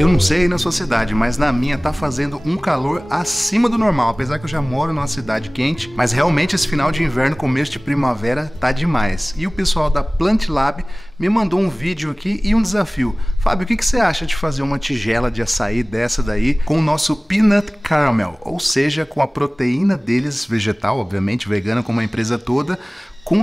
Eu não sei na sua cidade, mas na minha tá fazendo um calor acima do normal, apesar que eu já moro numa cidade quente, mas realmente esse final de inverno, começo de primavera, tá demais. E o pessoal da Plant Lab me mandou um vídeo aqui e um desafio. Fábio, o que, que você acha de fazer uma tigela de açaí dessa daí com o nosso peanut caramel, ou seja, com a proteína deles, vegetal, obviamente, vegana como a empresa toda, com um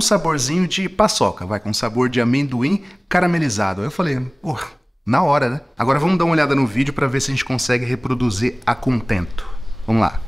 saborzinho de paçoca, vai com sabor de amendoim caramelizado. Eu falei, porra, na hora, né? Agora vamos dar uma olhada no vídeo para ver se a gente consegue reproduzir a contento. Vamos lá.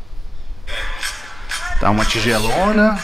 Tá uma tigelona.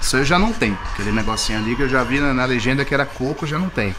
Isso eu já não tem. Aquele negocinho ali que eu já vi na, na legenda que era coco, já não tem.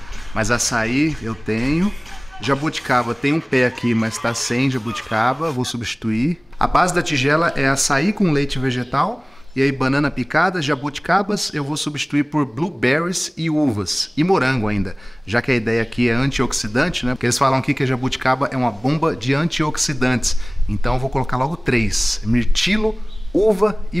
Mas açaí eu tenho. Jabuticaba tem um pé aqui, mas está sem jabuticaba, vou substituir. A base da tigela é açaí com leite vegetal e aí, banana picada, jabuticabas, eu vou substituir por blueberries e uvas. E morango ainda, já que a ideia aqui é antioxidante, né? Porque eles falam aqui que a jabuticaba é uma bomba de antioxidantes. Então eu vou colocar logo três: mirtilo, uva e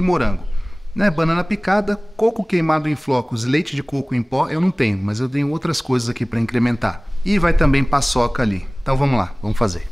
morango. Né? Banana picada, coco queimado em flocos, leite de coco em pó, eu não tenho, mas eu tenho outras coisas aqui para incrementar. E vai também paçoca ali. Então vamos lá, vamos fazer.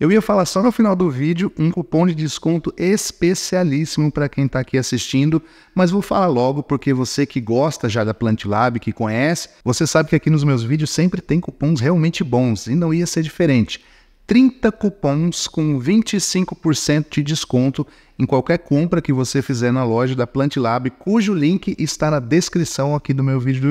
Eu ia falar só no final do vídeo um cupom de desconto especialíssimo para quem está aqui assistindo, mas vou falar logo porque você que gosta já da Plant Lab, que conhece, você sabe que aqui nos meus vídeos sempre tem cupons realmente bons e não ia ser diferente. 30 cupons com 25% de desconto em qualquer compra que você fizer na loja da Plant Lab, cujo link está na descrição aqui do meu vídeo do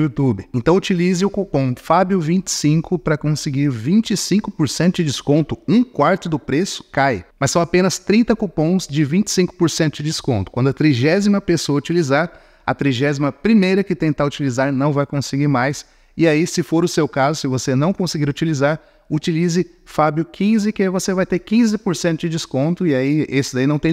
YouTube. Então utilize o cupom Fábio25 para conseguir 25% de desconto, um quarto do preço cai. Mas são apenas 30 cupons de 25% de desconto. Quando a trigésima pessoa utilizar, a trigésima primeira que tentar utilizar não vai conseguir mais. E aí, se for o seu caso, se você não conseguir utilizar, utilize Fábio 15, que aí você vai ter 15% de desconto e aí esse daí não tem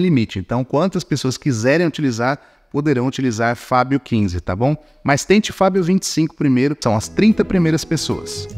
limite. Então, quantas pessoas quiserem utilizar, poderão utilizar Fábio 15, tá bom? Mas tente Fábio 25 primeiro, são as 30 primeiras pessoas.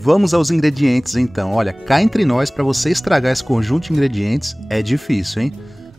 Vamos aos ingredientes então. Olha, cá entre nós, para você estragar esse conjunto de ingredientes é difícil, hein?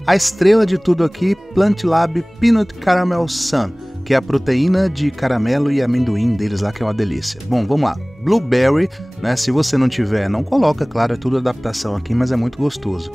A estrela de tudo aqui, Plant Lab Peanut Caramel Sun que é a proteína de caramelo e amendoim deles lá, que é uma delícia. Bom, vamos lá. Blueberry, né? Se você não tiver, não coloca, claro, é tudo adaptação aqui, mas é muito gostoso.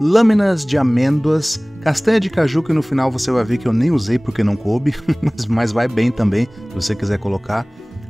Lâminas de amêndoas, castanha de caju, que no final você vai ver que eu nem usei porque não coube, mas, mas vai bem também, se você quiser colocar.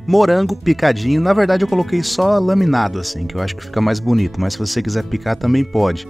Morango picadinho, na verdade eu coloquei só laminado assim, que eu acho que fica mais bonito, mas se você quiser picar também pode.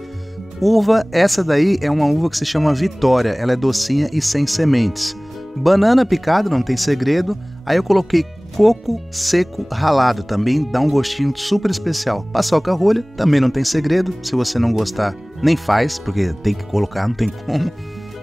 Uva, essa daí é uma uva que se chama Vitória, ela é docinha e sem sementes. Banana picada, não tem segredo. Aí eu coloquei coco seco ralado, também dá um gostinho super especial. Paçoca rolha, também não tem segredo. Se você não gostar, nem faz, porque tem que colocar, não tem como.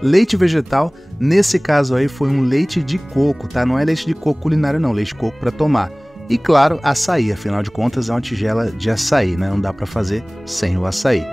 Leite vegetal, nesse caso aí foi um leite de coco, tá? Não é leite de coco culinário não, leite de coco para tomar. E claro, açaí, afinal de contas é uma tigela de açaí, né? Não dá para fazer sem o açaí.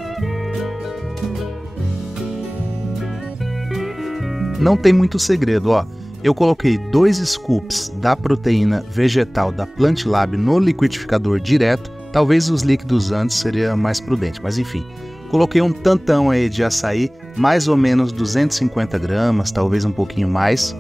Não tem muito segredo, ó. Eu coloquei dois scoops da proteína vegetal da Plant Lab no liquidificador direto. Talvez os líquidos antes seria mais prudente, mas enfim. Coloquei um tantão aí de açaí, mais ou menos 250 gramas, talvez um pouquinho mais.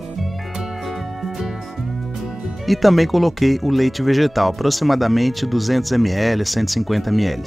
E também coloquei o leite vegetal, aproximadamente 200 ml, 150 ml.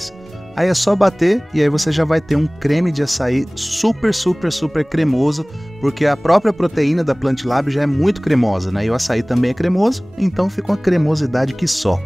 Aí é só bater e aí você já vai ter um creme de açaí super, super, super cremoso, porque a própria proteína da Plant Lab já é muito cremosa, né? E o açaí também é cremoso, então fica uma cremosidade que só.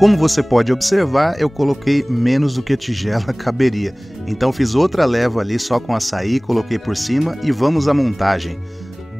Como você pode observar, eu coloquei menos do que a tigela caberia. Então fiz outra leva ali só com açaí, coloquei por cima e vamos à montagem.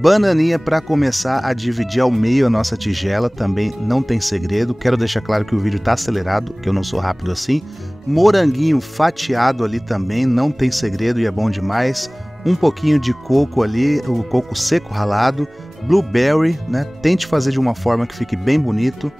Bananinha para começar a dividir ao meio a nossa tigela, também não tem segredo. Quero deixar claro que o vídeo está acelerado, que eu não sou rápido assim. Moranguinho fatiado ali também, não tem segredo e é bom demais. Um pouquinho de coco ali, o coco seco ralado. Blueberry, né? Tente fazer de uma forma que fique bem bonito.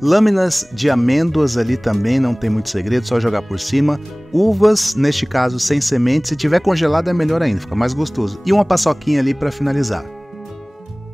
Lâminas de amêndoas ali também, não tem muito segredo, só jogar por cima. Uvas, neste caso sem semente, se tiver congelado é melhor ainda, fica mais gostoso. E uma paçoquinha ali para finalizar.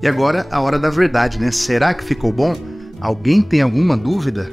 E agora a hora da verdade, né? Será que ficou bom? Alguém tem alguma dúvida?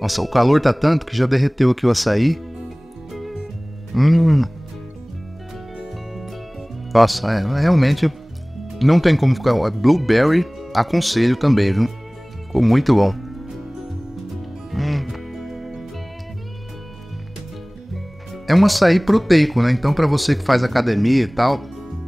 Nossa, o calor tá tanto que já derreteu aqui o açaí. Hum. Nossa, é, realmente não tem como ficar. Blueberry, aconselho também, viu? Ficou muito bom. Hum. É um açaí proteico, né? Então, para você que faz academia e tal,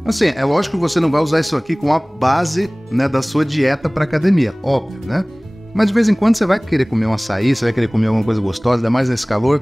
assim, é lógico que você não vai usar isso aqui com a base né, da sua dieta para academia, óbvio, né? Mas de vez em quando você vai querer comer um açaí, você vai querer comer alguma coisa gostosa, ainda mais nesse calor.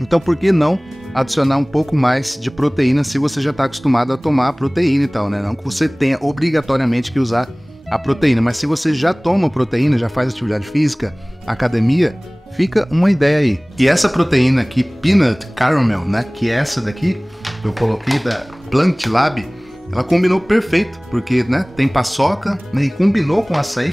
Então, por que não adicionar um pouco mais de proteína se você já está acostumado a tomar proteína e tal, né? Não que você tenha obrigatoriamente que usar a proteína, mas se você já toma proteína, já faz atividade física, academia, fica uma ideia aí. E essa proteína aqui, Peanut Caramel, né? Que é essa daqui, eu coloquei da Plant Lab, ela combinou perfeito, porque né, tem paçoca né, e combinou com açaí,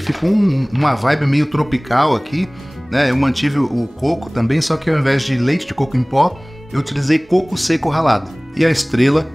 ficou um, uma vibe meio tropical aqui. Né? Eu mantive o coco também, só que ao invés de leite de coco em pó, eu utilizei coco seco ralado. E a estrela,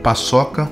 paçoca.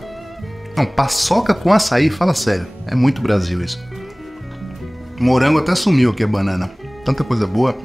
Não, paçoca com açaí, fala sério. É muito Brasil isso. Morango até sumiu aqui a banana. Tanta coisa boa.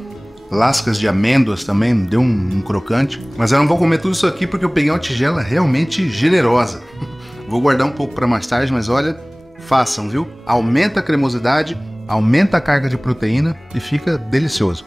Lascas de amêndoas também, deu um, um crocante. Mas eu não vou comer tudo isso aqui porque eu peguei uma tigela realmente generosa. Vou guardar um pouco para mais tarde, mas olha, façam, viu? Aumenta a cremosidade, aumenta a carga de proteína e fica delicioso.